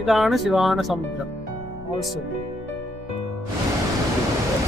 ഇതാണ് ശിവാന സമുദ്രം ഓൾസോ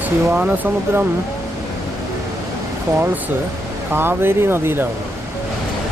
ശിവാന സമുദ്രം ഫോൾസ് കാവേരി നദിയിലാണ്.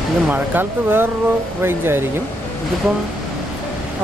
ഇത് മഴക്കാലത്ത് വേറൊരു റേഞ്ച് ആയിരിക്കും. ഇതിപ്പം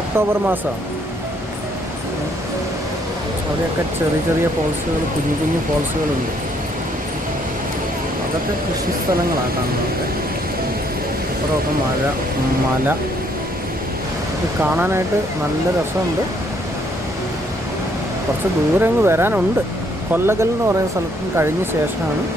ഒക്ടോബർ മാസമാണ്. അവിടെയൊക്കെ ചെറിയ ചെറിയ ഫോൾസുകൾ കുഞ്ഞു കുഞ്ഞു ഫോൾസുകളുണ്ട് അതൊക്കെ കൃഷി സ്ഥലങ്ങളാണ് കാണുന്നതൊക്കെ അപ്പുറമൊക്കെ മഴ മല കാണാനായിട്ട് നല്ല രസമുണ്ട്. കുറച്ച് ദൂരെ അങ്ങ് വരാനുണ്ട്. കൊല്ലകൽ എന്ന് പറയുന്ന സ്ഥലത്തും കഴിഞ്ഞ ശേഷമാണ്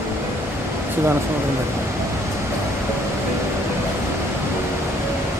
ശിവാനസമുദ്രം വരുന്നത്.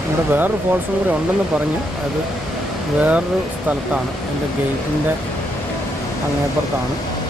ഇവിടെ വേറൊരു ഫോൾസും കൂടെ ഉണ്ടെന്ന് പറഞ്ഞു. അത് വേറൊരു സ്ഥലത്താണ്. എന്റെ ഗേറ്റിന്റെ അങ്ങേപ്പുറത്താണ്.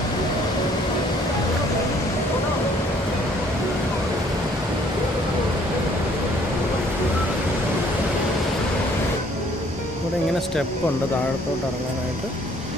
ഇവിടെ ഇങ്ങനെ സ്റ്റെപ്പുണ്ട് താഴത്തോട്ട് ഇറങ്ങാനായിട്ട്.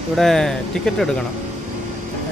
ഇവിടെ ടിക്കറ്റ് എടുക്കണം.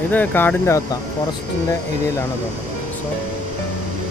ഇത് കാടിന്റെ അകത്താണ് ഫോറസ്റ്റിന്റെ ഏരിയയിലാണ് ഇതുള്ളത് സോ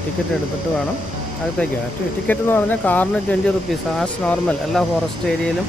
ടിക്കറ്റ് എടുത്തിട്ട് വേണം അകത്തേക്ക് ടിക്കറ്റ് എന്ന് പറഞ്ഞാൽ കാറിന് ട്വന്റി റുപ്പീസ് ആസ് നോർമൽ എല്ലാ ഫോറസ്റ്റ് ഏരിയയിലും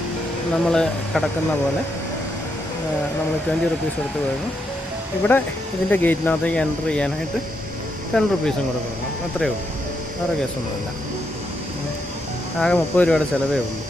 നമ്മൾ കിടക്കുന്ന പോലെ നമ്മൾ ട്വന്റി റുപ്പീസ് എടുത്ത് വരുന്നു. ഇവിടെ ഇതിന്റെ ഗേറ്റിനകത്തേക്ക് എന്റർ ചെയ്യാനായിട്ട് ടെൻ റുപ്പീസും കൂടെ കൊടുക്കണം. അത്രയേ ഉള്ളൂ. വേറെ കേസൊന്നുമില്ല. ആകെ മുപ്പത് രൂപയുടെ ചിലവേ ഉള്ളൂ.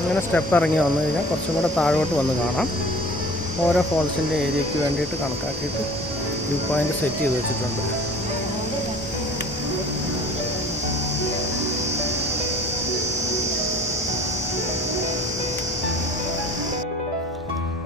അങ്ങനെ സ്റ്റെപ്പ് ഇറങ്ങി വന്നു കഴിഞ്ഞാൽ കുറച്ചും കൂടെ താഴോട്ട് വന്ന് കാണാം. ഓരോ ഫോൾസിന്റെ ഏരിയയ്ക്ക് വേണ്ടിയിട്ട് കണക്കാക്കിയിട്ട് വ്യൂ പോയിന്റ് സെറ്റ് ചെയ്ത് വെച്ചിട്ടുണ്ട്.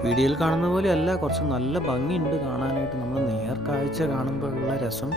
വീഡിയോയിൽ കാണുന്ന പോലെയല്ല കുറച്ച് നല്ല ഭംഗിയുണ്ട് കാണാനായിട്ട്. നമ്മൾ നേർക്കാഴ്ച കാണുമ്പോഴുള്ള രസം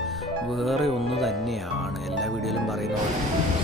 വേറെ ഒന്ന് തന്നെയാണ്. എല്ലാ വീഡിയോയിലും പറയുന്ന പോലെ.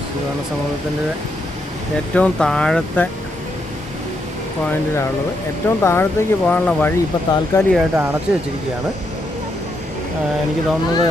ശിവാന സമൂഹത്തിന്റെ ഏറ്റവും താഴത്തെ പോയിന്റിലാണുള്ളത്. ഏറ്റവും താഴത്തേക്ക് പോകാനുള്ള വഴി ഇപ്പോൾ താൽക്കാലികമായിട്ട് അടച്ചു വെച്ചിരിക്കുകയാണ്. എനിക്ക് തോന്നുന്നത്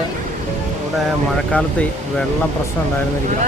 ഇവിടെ മഴക്കാലത്ത് വെള്ളം പ്രശ്നം ഉണ്ടായിരുന്നിരിക്കണം.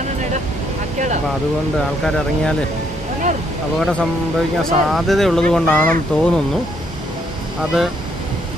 അപ്പോൾ അതുകൊണ്ട് ആൾക്കാർ ഇറങ്ങിയാൽ അപകടം സംഭവിക്കാൻ സാധ്യതയുള്ളത് കൊണ്ടാണെന്ന് തോന്നുന്നു. അത്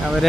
അവർ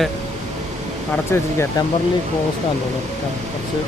അടച്ചു വെച്ചിരിക്കുക ടെമ്പറലി ക്ലോസ്ഡ് ആണെന്ന് തോന്നുന്നു. കുറച്ച്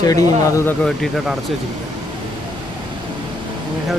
ചെടിയും അതും ഇതൊക്കെ വെട്ടിയിട്ടിട്ട് അടച്ചു വെച്ചിരിക്കുക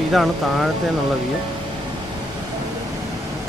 ഇതാണ് താഴത്തെ എന്നുള്ള വ്യൂ.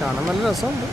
കാണാൻ നല്ല രസമുണ്ട്.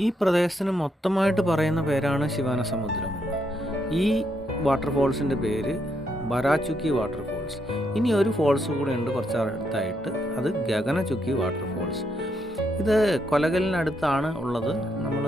ഈ പ്രദേശത്തിന് മൊത്തമായിട്ട് പറയുന്ന പേരാണ് ശിവാന സമുദ്രം ഈ വാട്ടർഫോൾസിന്റെ പേര് ബരാചുക്കി വാട്ടർഫോൾസ്. ഇനി ഒരു ഫോൾസ് കൂടെ ഉണ്ട് കുറച്ച് അടുത്തായിട്ട്. അത് ഗഗനചുക്കി വാട്ടർഫോൾസ്. ഇത് കൊലകലിനടുത്താണ് ഉള്ളത്. നമ്മൾ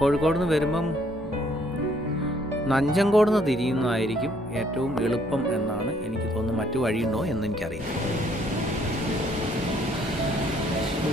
കോഴിക്കോട് നിന്ന് വരുമ്പം നഞ്ചങ്കോട് നിന്ന് തിരിയുന്നതായിരിക്കും ഏറ്റവും എളുപ്പം എന്നാണ് എനിക്ക് തോന്നുന്നത്. മറ്റു വഴിയുണ്ടോ എന്ന് എനിക്കറിയില്ല.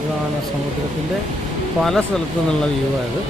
ഇതാണ് സമുദ്രത്തിന്റെ പല സ്ഥലത്തു നിന്നുള്ള വ്യൂ ആയത്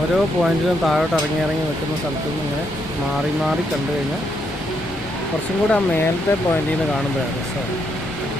ഓരോ പോയിന്റിലും താഴോട്ട് ഇറങ്ങി ഇറങ്ങി നിൽക്കുന്ന സ്ഥലത്തു നിന്ന് ഇങ്ങനെ മാറി മാറി കണ്ടു കഴിഞ്ഞാൽ കുറച്ചും കൂടെ ആ മേലത്തെ പോയിന്റിൽ നിന്ന് കാണുമ്പോഴാണ് സാർ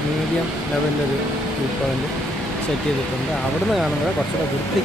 മീഡിയം ലെവലിലൊരു വ്യൂ പോയിന്റ് സെറ്റ് ചെയ്തിട്ടുണ്ട്. അവിടെ നിന്ന് കാണുമ്പോൾ കുറച്ചുകൂടെ വൃത്തി.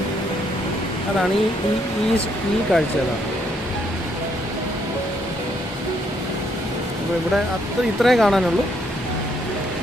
അതാണ് ഈ ഈ ഈ കാഴ്ച അതാണ്. അപ്പോൾ ഇവിടെ അത്ര ഇത്രേ കാണാനുള്ളൂ.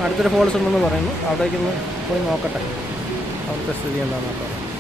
അടുത്തൊരു ഫോൾസ് ഉണ്ടെന്ന് പറയുന്നു. അവിടേക്ക് ഒന്ന് പോയി നോക്കട്ടെ. അവിടുത്തെ സ്ഥിതി എന്താണെന്ന് നോക്കാം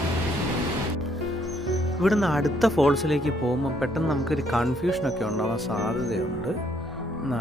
ഇവിടുന്ന് അടുത്ത ഫോൾസിലേക്ക് പോകുമ്പോൾ പെട്ടെന്ന് നമുക്കൊരു കൺഫ്യൂഷനൊക്കെ ഉണ്ടാവാൻ സാധ്യതയുണ്ട്.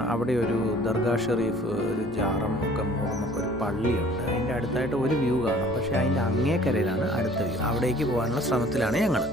അവിടെ ഒരു ദർഗാ ഷെറീഫ് ഒരു ജാറം ഒക്കെ മൂന്നൊക്കെ ഒരു പള്ളിയുണ്ട്. അതിന്റെ അടുത്തായിട്ട് ഒരു വ്യൂ കാണാം. പക്ഷേ അതിന്റെ അങ്ങേക്കരയിലാണ് അടുത്ത വ്യൂ. അവിടേക്ക് പോകാനുള്ള ശ്രമത്തിലാണ് ഞങ്ങൾ